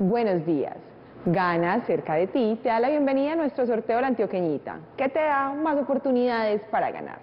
Buenos días. Gana cerca de ti te da la bienvenida a nuestro sorteo la Antioqueñita, que te da más oportunidades para ganar.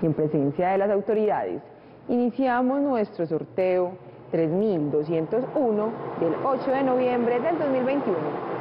Y en presencia de las autoridades, iniciamos nuestro sorteo 3201 del 8 de noviembre del 2021,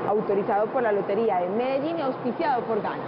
autorizado por la Lotería de Medellín y auspiciado por Gana.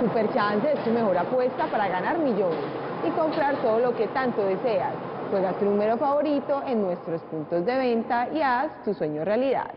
Superchance es tu mejor apuesta para ganar millones y comprar todo lo que tanto deseas. Juega tu número favorito en nuestros puntos de venta y haz tu sueño realidad.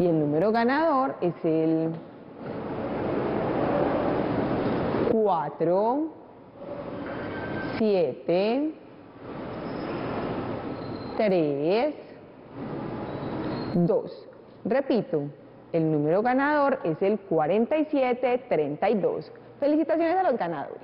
Y el número ganador es el 4, 7, 3, 2. Repito, el número ganador es el 4732. Felicitaciones a los ganadores.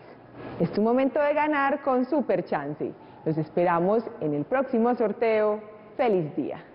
Es tu momento de ganar con Super Chance. Los esperamos en el próximo sorteo. ¡Feliz día!